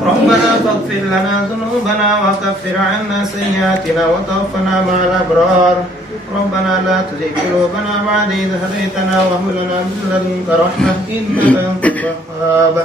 ربنا فاغفر لنا ذنوبنا وكفر عنا سيئاتنا وتوفنا مع الأبرار ربنا لا تزغ قلوبنا بعد إذ هديتنا وهب لنا من لدنك رحمة إنك أنت الوهاب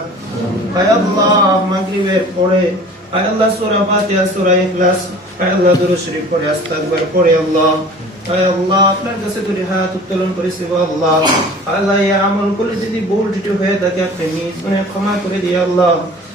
আয় আল্লাহ মাগরিবের পরে আয় আল্লাহ সূরা ফাতিহা সূরা ইখলাস আয় আল্লাহ দুরূদ শরীফ পড়ে আস্তাগফির পড়ে আল্লাহ আয় আল্লাহ আপনার কাছে দুটি হাত উত্তোলন করেছি গো আল্লাহ আল্লাহ এই আমল করে যদি ভুল ত্রুটি হয়ে থাকে আপনি নিজ গুণে ক্ষমা করে দিয়ে আল্লাহ আয়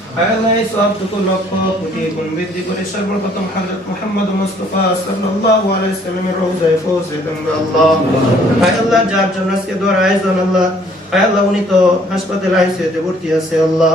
আইসিইউতে ভর্তি আছে আল্লাহ।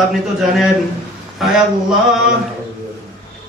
আপনি তো জানেন।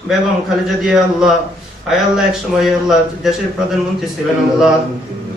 বেগম খালেদা দিয়ে আল্লাহ। আয় আল্লাহ এক সময় আল্লাহ দেশের প্রধানমন্ত্রী ছিলেন আল্লাহ।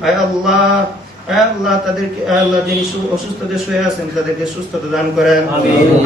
আয় আল্লাহ আল্লাহ তাদেরকে আল্লাহ যিনি অসুস্থতা শুয়ে আছেন তাদেরকে সুস্থতা দান করেন।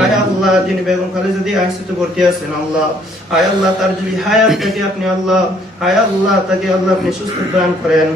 আয় আল্লাহ যিনি বেগম খালেদা দিয়ে আইসিতে ভর্তি আছেন আল্লাহ। আয় আল্লাহ তার যদি হায়াত থাকে আপনি আল্লাহ। আয় আল্লাহ তাকে আল্লাহ আপনি সুস্থতা দান করেন।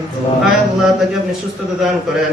আয় আল্লাহ তাকে আপনি সুস্থতা দান করেন।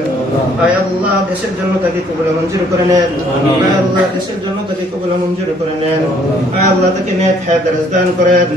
আয় আল্লাহ দেশের জন্য তাকে কবুল মঞ্জুর করে নেন। আয় আল্লাহ দেশের জন্য তাকে কবুল মঞ্জুর করে নেন। আয় আল্লাহ তাকে নেক হায়াত দান করেন।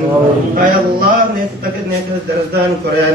আয় আল্লাহ নেক তাকে নেক হায়াত দান করেন।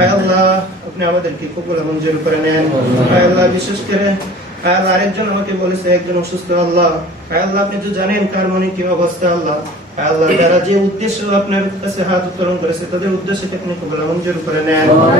আয় আল্লাহ আপনি আমাদেরকে কবুল মঞ্জুর করে নেন আয় আল্লাহ বিশেষ করে আয় আল্লাহ আরেকজন আমাকে বলেছে একজন অসুস্থ আল্লাহ আয় আল্লাহ আপনি তো জানেন কার মনে কি অবস্থা আল্লাহ আয় আল্লাহ যারা যে উদ্দেশ্য আপনার কাছে হাত উত্তোলন করেছে তাদের উদ্দেশ্যকে আপনি কবুল মঞ্জুর করে নেন আল্লাহ,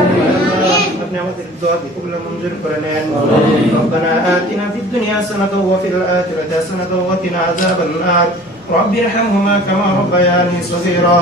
আপনি আমাদের দোয়াকে কবুল মঞ্জুর করে নেন ربنا آتنا في الدنيا حسنة وفي الآخرة حسنة وقنا عذاب النار رب ارحمهما كما ربياني صغيرا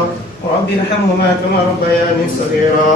رب ارحمهما كما ربياني صغيرا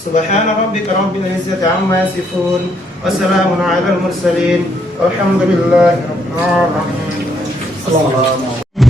سبحان ربك رب العزة عما يصفون وسلام على المرسلين والحمد لله رب العالمين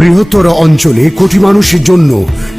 বৃহত্তর অঞ্চলে কোটি মানুষের জন্য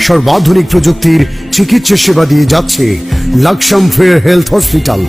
সর্বাধুনিক প্রযুক্তির চিকিৎসা সেবা দিয়ে যাচ্ছে Laksam fair health hospital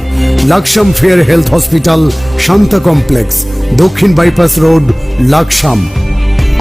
Laksam fair health hospital Shanta complex দক্ষিণ বাইপাস রোড লাকসাম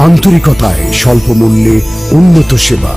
আন্তরিকতায় স্বল্প মূল্যে উন্নত সেবা